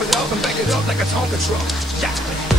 it up and back it up like a Tonka truck. Yeah.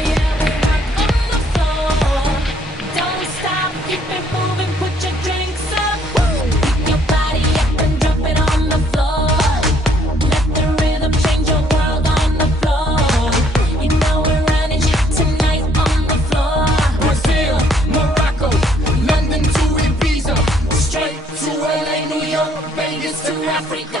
Vegas to Africa.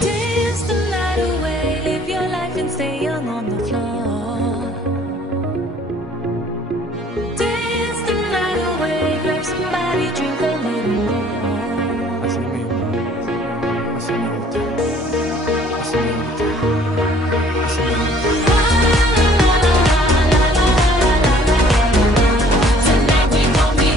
Dance the night away, live your life and stay young.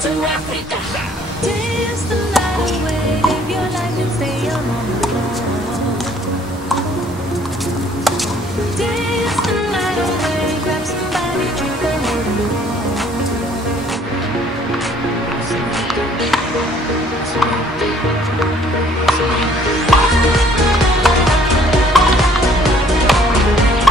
to Africa. Dance the night away, live your life and stay on the floor. Dance the night away, grab somebody, drink the water.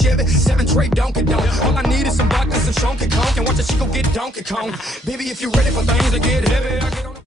Chevy, seven tray Donkey Kong. All I need is some vodka, some Shonky Kong, and watch a chico get Donkey Kong. Baby, if you're ready for things to get heavy, I get on.